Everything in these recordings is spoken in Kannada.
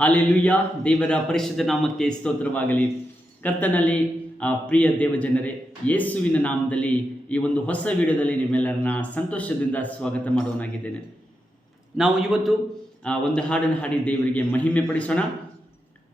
ಹಾಲೆಲುಯ್ಯ. ದೇವರ ಪರಿಶುದ್ಧ ನಾಮಕ್ಕೆ ಸ್ತೋತ್ರವಾಗಲಿ. ಕರ್ತನಲ್ಲಿ ಆ ಪ್ರಿಯ ದೇವಜನರೇ ಯೇಸುವಿನ ನಾಮದಲ್ಲಿ ಈ ಒಂದು ಹೊಸ ವಿಡಿಯೋದಲ್ಲಿ ನಿಮ್ಮೆಲ್ಲರನ್ನ ಸಂತೋಷದಿಂದ ಸ್ವಾಗತ ಮಾಡೋನಾಗಿದ್ದೇನೆ ನಾವು ಇವತ್ತು ಆ, ಒಂದು ಹಾಡನ್ನು ಹಾಡಿ ದೇವರಿಗೆ ಮಹಿಮೆ ಪಡಿಸೋಣ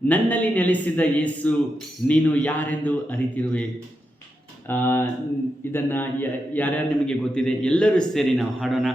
ನನ್ನಲ್ಲಿ ನೆಲೆಸಿದ ಯೇಸು ನೀನು ಯಾರೆಂದು ಅರಿತಿರುವೆ? ಇದನ್ನು ಯಾರ್ಯಾರು ನಿಮಗೆ ಗೊತ್ತಿದೆ? ಎಲ್ಲರೂ ಸೇರಿ ನಾವು ಹಾಡೋಣ.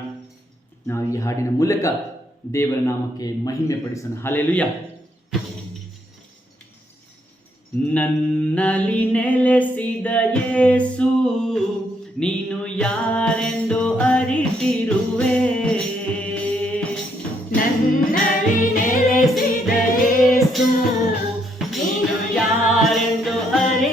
ನಾವು ಈ ಹಾಡಿನ ಮೂಲಕ ದೇವರ ನಾಮಕ್ಕೆ ಮಹಿಮೆ ಪಡಿಸೋಣ. ಹಾಲೆಲುಯ್ಯ ನನ್ನಲ್ಲಿ ನೆಲೆಸಿದ ಯೇಸು ನೀನು ಯಾರೆಂದು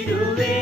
ಅರಿತಿರುವೆ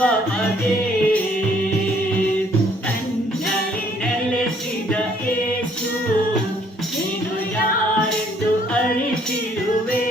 ಬರುವವನೇ ನನ್ನಲ್ಲಿ ನೆಲೆಸಿದ ಏಸು ನೀನು ಯಾರೆಂದು ಅರಿತಿರುವೆ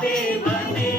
ದೇವನೇ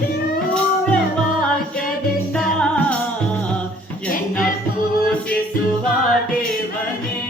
ದೇವರ ವಾಕ್ಯದಿಂದ ಎನ್ನ ಪೂಜಿಸುವ ದೇವನೇ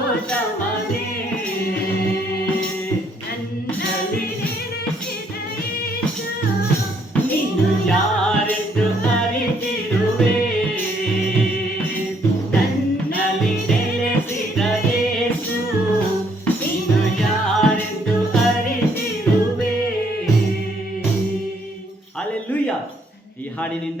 ಈ ಹಾಡಿನಿಂದ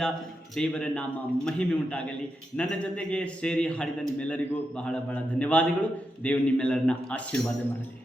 ದೇವರ ನಾಮ ಮಹಿಮೆ ಉಂಟಾಗಲಿ. ನನ್ನ ಜೊತೆಗೆ ಸೇರಿ ಹಾಡಿದ ನಿಮ್ಮೆಲ್ಲರಿಗೂ ಬಹಳ ಬಹಳ ಧನ್ಯವಾದಗಳು. ದೇವರು ನಿಮ್ಮೆಲ್ಲರನ್ನ ಆಶೀರ್ವಾದ ಮಾಡಲಿ.